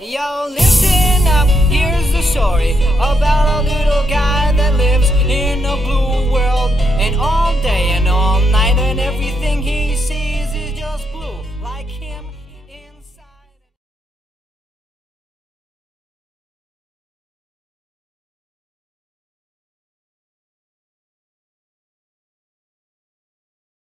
Yo, listen up, here's the story about a little guy that lives in a blue world. And all day and all night, and everything he sees is just blue, like him inside.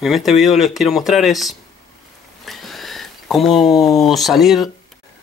En este video les quiero mostrar es cómo salir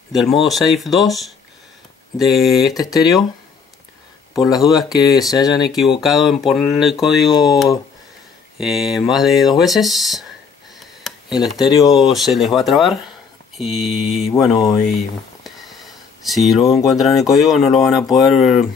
del modo Safe 2 de este estéreo por las dudas que se hayan equivocado en ponerle el código eh, más de dos veces el estéreo se les va a trabar y bueno y si luego encuentran el código no lo van a poder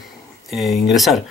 eh, ingresar.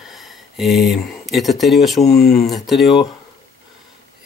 Eh, este estéreo es un estéreo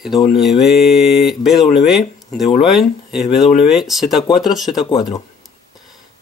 W, BW de Volkswagen es BWZ4Z4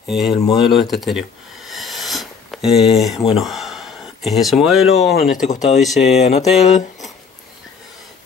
es el modelo de este estéreo. Eh, bueno es ese modelo en este costado dice Anatel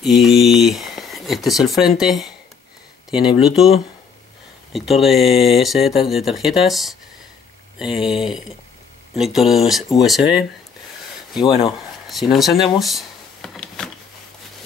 y este es el frente tiene Bluetooth lector de SD de tarjetas eh, lector de USB y bueno si lo encendemos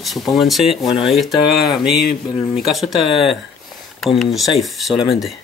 supónganse, bueno ahí está, a mí en mi caso está con safe solamente,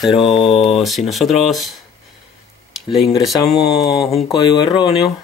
pero si nosotros le ingresamos un código erróneo,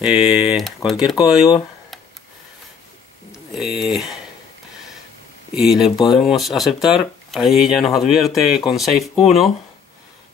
eh, cualquier código, eh, y le podemos aceptar, ahí ya nos advierte con safe 1,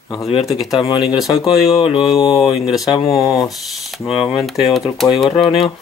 nos advierte que está mal ingresado el código, luego ingresamos nuevamente otro código erróneo,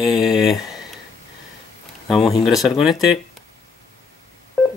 eh, vamos a ingresar con este.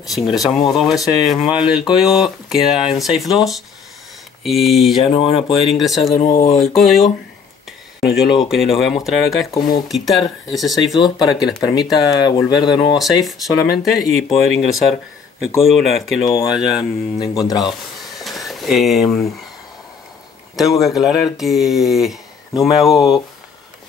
Si ingresamos dos veces mal el código queda en safe 2 y ya no van a poder ingresar de nuevo el código. Bueno, yo lo que les voy a mostrar acá es cómo quitar ese safe 2 para que les permita volver de nuevo a safe solamente y poder ingresar el código una vez que lo hayan encontrado. Eh, tengo que aclarar que no me hago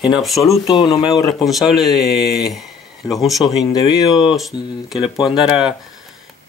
en absoluto no me hago responsable de los usos indebidos que le puedan dar a,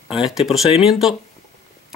a este procedimiento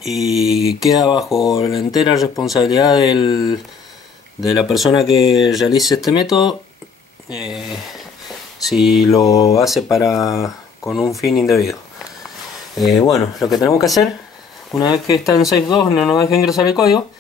y queda bajo la entera responsabilidad del, de la persona que realice este método. Eh, si lo hace para con un fin indebido. Eh, bueno lo que tenemos que hacer una vez que está en Safe 2 no nos deja ingresar el código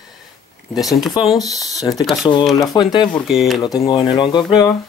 desenchufamos en este caso la fuente porque lo tengo en el banco de prueba.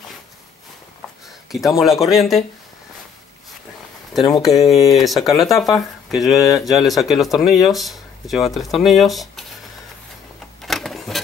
Quitamos la corriente. Tenemos que sacar la tapa que yo ya- le saqué los tornillos lleva tres tornillos.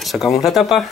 Sacamos la tapa.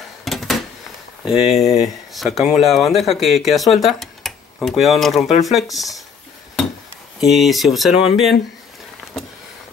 Eh, sacamos la bandeja que queda suelta. Con cuidado no romper el flex. Y si observan bien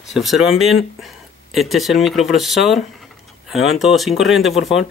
si observan bien este es el microprocesador hagan todo sin corriente por favor.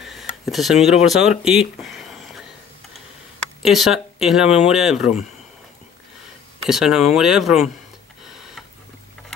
Este es el microprocesador y esa es la memoria de ROM. Esa es la memoria de ROM.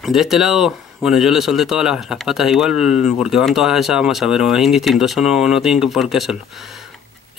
De este lado bueno yo le soldé todas las, patas igual porque van todas a esa masa pero es indistinto eso no, no tienen por qué hacerlo.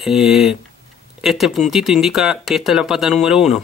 Eh, este puntito indica que esta es la pata número 1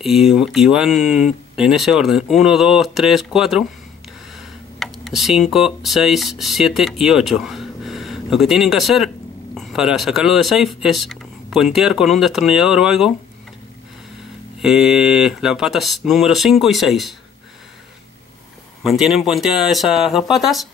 y, y van en ese orden. 1, 2, 3, 4 5, 6, 7 y 8. Lo que tienen que hacer para sacarlo de safe es puentear con un destornillador o algo eh, las patas número 5 y 6. Mantienen puenteadas esas dos patas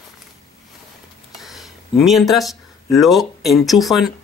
mientras lo enchufan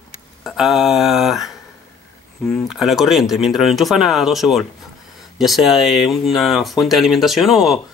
a, a la corriente, mientras lo enchufan a 12 volt, ya sea de una fuente de alimentación o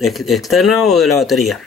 externa o de la batería.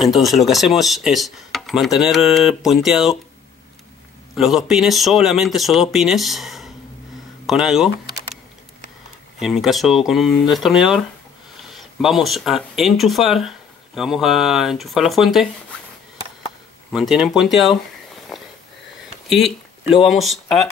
Entonces lo que hacemos es mantener puenteado los dos pines, solamente esos dos pines con algo, en mi caso con un destornillador. Vamos a enchufar, vamos a enchufar la fuente, mantienen puenteado y lo vamos a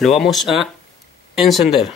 lo vamos a encender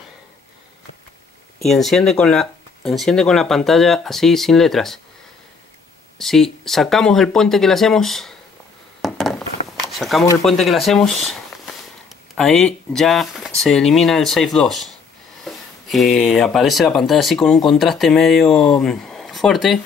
y enciende con la enciende con la pantalla así sin letras si sacamos el puente que le hacemos sacamos el puente que le hacemos ahí ya se elimina el Safe 2. Eh, aparece la pantalla así con un contraste medio mm, fuerte.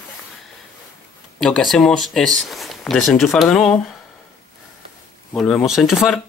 Lo que hacemos es desenchufar de nuevo. Volvemos a enchufar.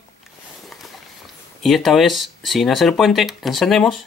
Y esta vez, sin hacer puente, encendemos.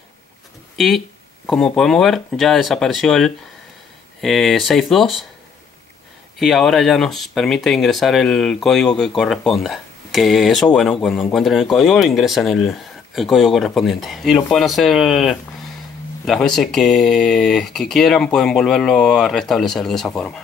Y como podemos ver, ya desapareció el eh, Safe 2. Y ahora ya nos permite ingresar el código que corresponda que eso bueno cuando encuentren el código ingresan el, código correspondiente y lo pueden hacer las veces que, que quieran pueden volverlo a restablecer de esa forma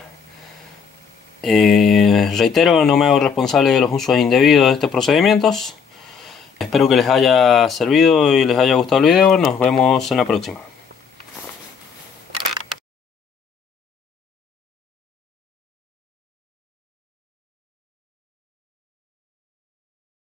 eh, reitero no me hago responsable de los usos indebidos de estos procedimientos espero que les haya servido y les haya gustado el video. Nos vemos en la próxima